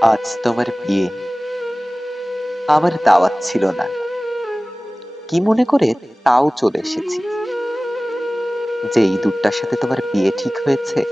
আজ তোমার বিয়ে। আমার দাওয়াত ছিল না। কি মনে করে তাও চলে এসেছি। যে এই দুটার সাথে তোমার বিয়ে ঠিক হয়েছে,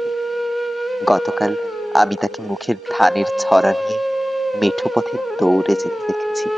গতকাল আমি তাকে মুখের ধানের ছড়া নিয়ে মেঠো পথে দৌড়ে যেতে দেখেছি।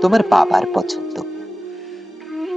তোমার বাবার পছন্দ।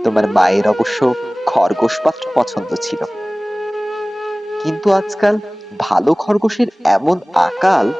তোমার মায়ের অবশ্য খরগোশ পাত্র পছন্দ ছিল। কিন্তু আজকাল ভালো খরগোশের এমন আকাল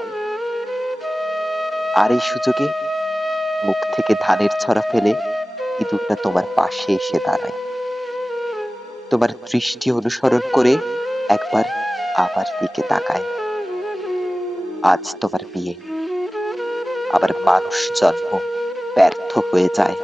আর এই সুযোগে মুখ থেকে ধানের ছড়া ফেলে ইঁদুরটা তোমার পাশে এসে দাঁড়ায়। তোমার দৃষ্টি অনুসরণ করে একবার আবার দিকে তাকায়। আজ তোমার বিয়ে। আবার মানুষ জন্ম ব্যর্থ হয়ে যায়।